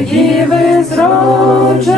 діви зроджений,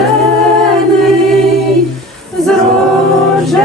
зроджений,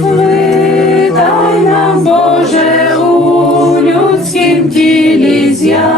видай нам, Боже, у людськім тілі з'явлений,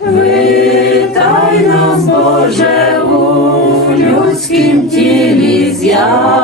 видай нам, Боже, у людськім тілі з'явлений.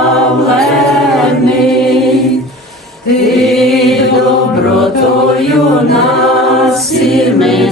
Ти добротою нас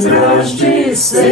зрощи синами,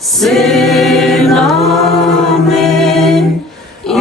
синами, і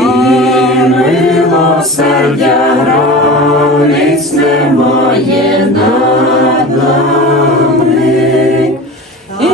милосердя границь немає над нами, і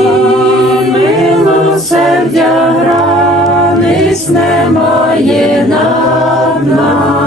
милосердя границь немає над нами.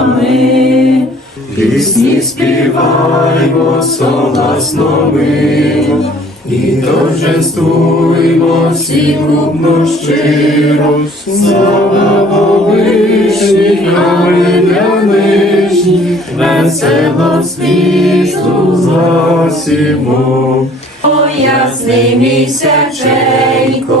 Пісні співаймо согласно мило, і торжествуймо всі губно щиро, слава Вовишній, а ми для нижніх, весело світлу засімо. О, ясний місяченько,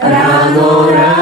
рано, рано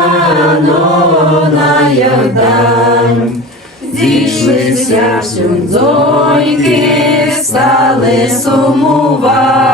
стали сумувати.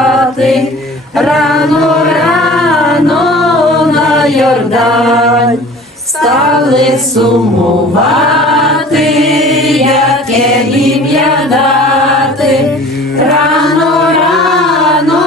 Рано, рано на Йордан, стали сумувати, яке ім'я дати. Рано, рано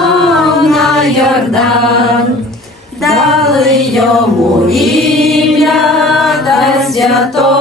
на Йордан, дали йому ім'я та святого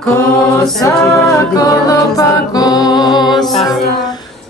коса, колопа коса,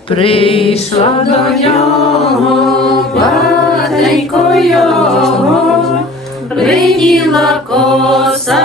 прийшла до нього, батенько його, прийняла коса,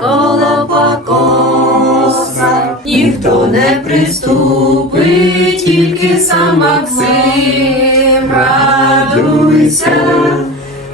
колопа коса, ніхто не приступить, тільки сам Максим, радуйся.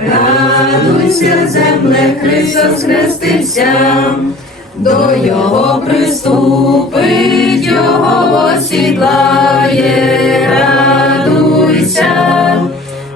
Радуйся, земле, Христос хрестився, до його приступить, його осідлає, радуйся,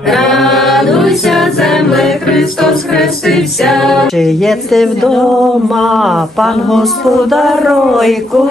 радуйся, земле, Христос хрестився. Чи є ти вдома, пан господаройку,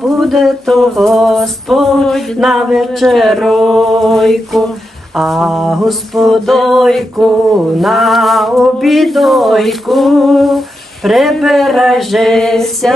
буде то Господь на вечеройку, а господойку на обідойку, прибережися,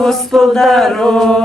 господаройку.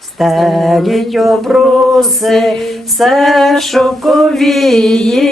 Стеліть обруси, все шоковії,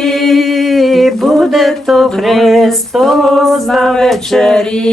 буде то Христос на вечері,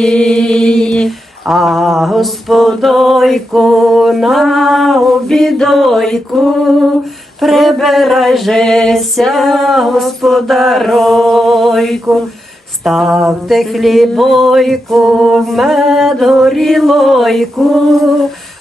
а господойку на обідойку, прибережися, господаройку. Ставте хлібойку, медорілойку,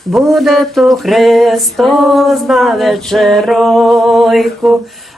буде то Христос на вечеройку,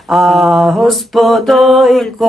а господойку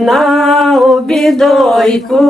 на обідойку,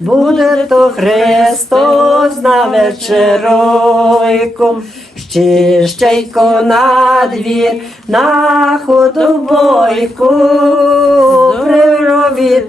буде то Христос на вечеройку. Щищайко на двір, на ходобойку, прирові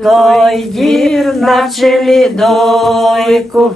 той дір на челі дойку.